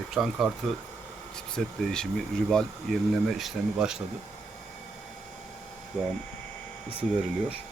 Ekran kartı chipset değişimi, rival yenileme işlemi başladı. Şu an ısı veriliyor.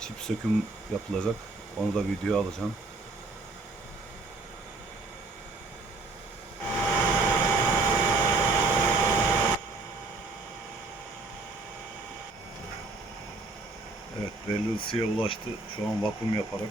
Çip söküm yapılacak. Onu da video alacağım. Evet belli ısıya ulaştı. Şu an vakum yaparak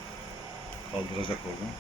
kaldıracak oradan.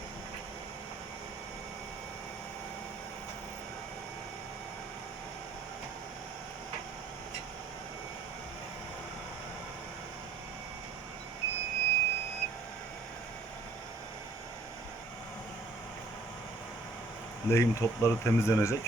Lehim topları temizlenecek.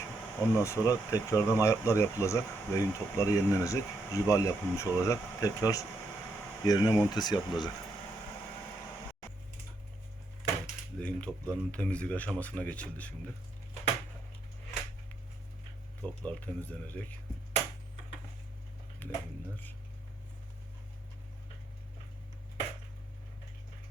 Ondan sonra tekrardan ayaklar yapılacak. Lehim topları yenilenecek. Ribal yapılmış olacak. Tekrar yerine montesi yapılacak. Lehim toplarının temizlik aşamasına geçildi şimdi. Toplar temizlenecek. Lehimler.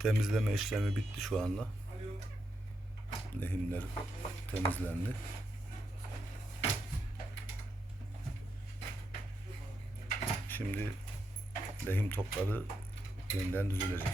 Temizleme işlemi bitti şu anda. Lehimler temizlendi. Şimdi lehim topları yeniden düzülecek.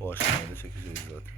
O aşamayı da çekeceğiz zaten.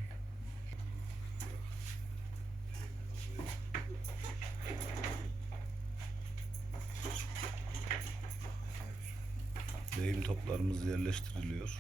Lehim toplarımız yerleştiriliyor.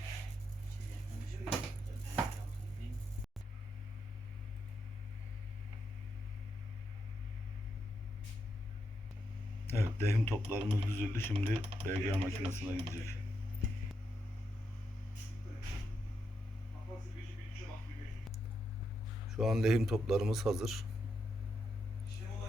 Evet, lehim toplarımız düzüldü. Şimdi BGA makinesine gidecek. Şu an lehim toplarımız hazır.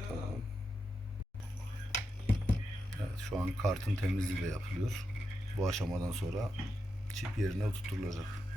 Tamam. Evet, şu an kartın temizliği de yapılıyor. Bu aşamadan sonra çip yerine oturtulacak.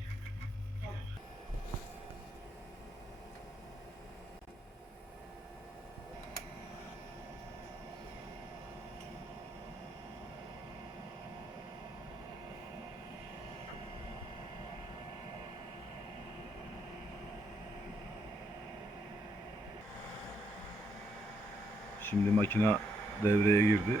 Şimdi makine devreye girdi.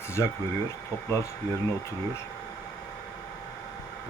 Sıcak veriyor. Toplar yerine oturuyor.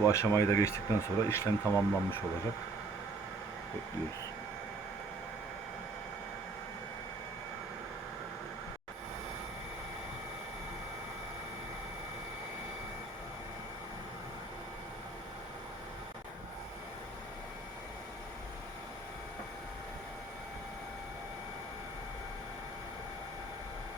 Bu aşamayı da geçtikten sonra işlem tamamlanmış olacak. Bekliyoruz.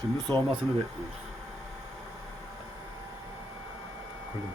Şimdi soğumasını bekliyoruz. Koydum.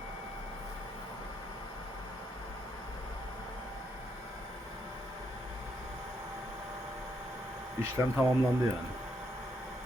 İşlem tamamlandı yani.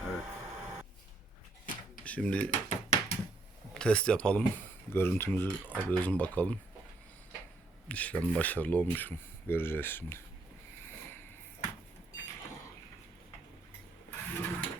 Evet. Şimdi test yapalım. Görüntümüzü alıyoruz bakalım. İşlem başarılı olmuş mu? Göreceğiz şimdi.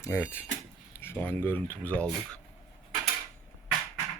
Evet. Şu an görüntümüzü aldık.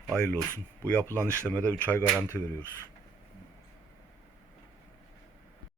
Hayırlı olsun. Bu yapılan işleme de 3 ay garanti veriyoruz.